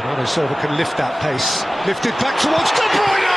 Bernardo Silva can lift that pace. Lifted back towards De Bruyne!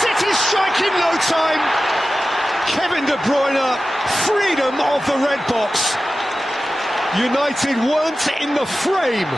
City strike in no time. Kevin De Bruyne, freedom of the red box. United weren't in the frame,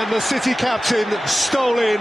and the City captain stole in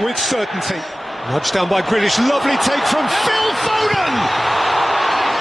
with certainty. Nudged down by Grealish, lovely take from Phil Foden!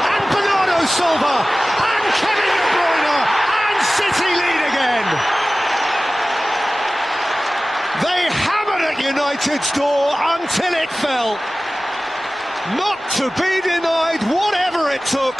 And Bernardo Silva, and Kevin De Bruyne, and City lead again! They hammered at United's door until it fell. Not to be denied, whatever it took.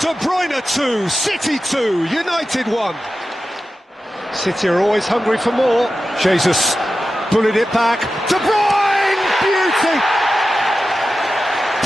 De Bruyne 2, City 2, United 1. City are always hungry for more. Jesus bullied it back. De Bruyne! Beauty!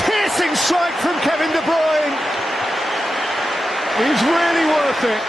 Piercing strike from Kevin De Bruyne. He's really worth it.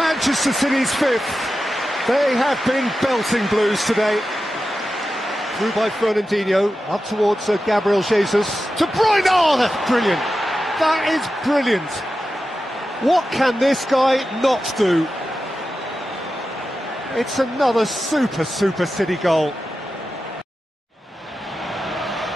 Manchester City's fifth. They have been belting blues today. Through by Fernandinho, up towards uh, Gabriel Jesus. De Bruyne! Oh, brilliant. That is brilliant. What can this guy not do? It's another super, super City goal.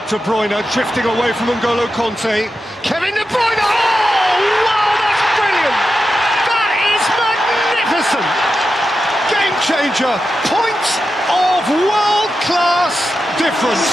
De Bruyne drifting away from N'Golo Kanté. Kevin De Bruyne! Oh, wow, that's brilliant! That is magnificent! Game changer, point of world-class difference.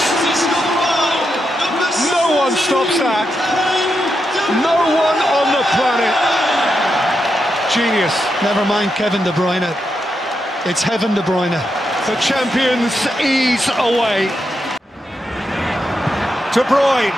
No one stops that. No one on the planet. Genius. Never mind Kevin De Bruyne. It's Heaven De Bruyne. The champions ease away. De Bruyne.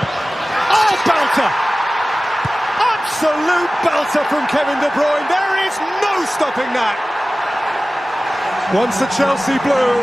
Oh, belter! Absolute belter from Kevin De Bruyne. There is no stopping that. Once the Chelsea blue,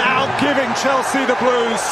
now giving Chelsea the blues.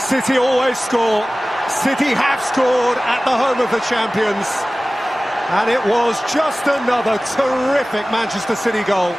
City always score. City have scored at the home of the champions. And it was just another terrific Manchester City goal.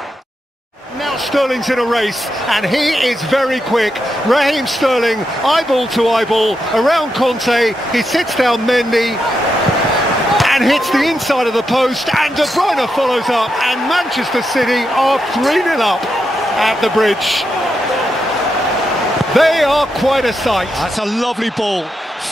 Now Sterling's in a race, and he is very quick. Raheem Sterling, eyeball to eyeball, around Kanté. He sits down Mendy and hits the inside of the post, and De Bruyne follows up, and Manchester City are 3 0 up at the bridge. They are quite a sight. That's a lovely ball.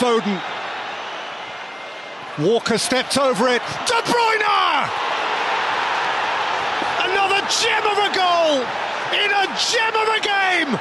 Foden. Walker stepped over it. De Bruyne! Another gem of a goal in a gem of a game.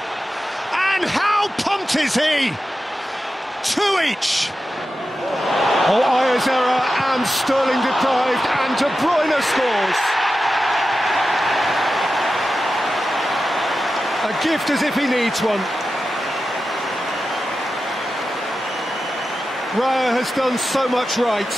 And how pumped is he? Two each. Sterling deprived and De Bruyne scores. A gift as if he needs one. Raya has done so much right.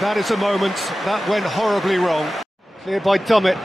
That is a moment that went horribly wrong. Cleared by Dummett.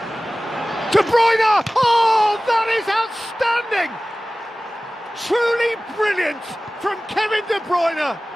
De Bruyne! Oh, that is outstanding! Truly brilliant from Kevin De Bruyne.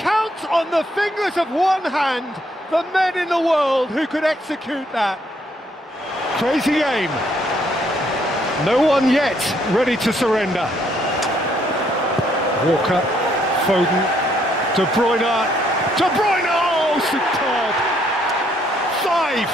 Count on the fingers of one hand the men in the world who could execute that. Crazy game. No one yet ready to surrender. Walker, Foden, De Bruyne, De Bruyne, oh, superb! Five!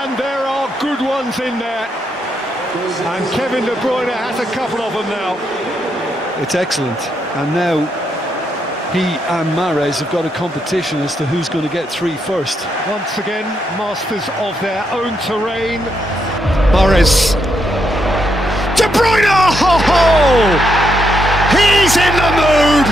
And there are good ones in there. And Kevin De Bruyne has a couple of them now. It's excellent. And now he and Mahrez have got a competition as to who's going to get three first. Once again, masters of their own terrain. Mahrez. De Bruyne! Ho, ho! He's in the mood!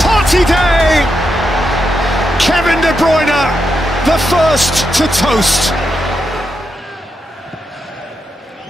Party day! Kevin De Bruyne, the first to toast.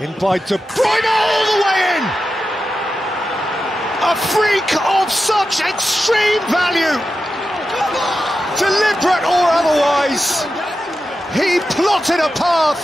In by De Bruyne all the way in! A freak of such extreme value! Deliberate or otherwise, he plotted a path,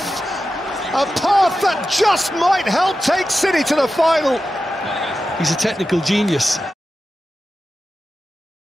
a path that just might help take City to the final. He's a technical genius.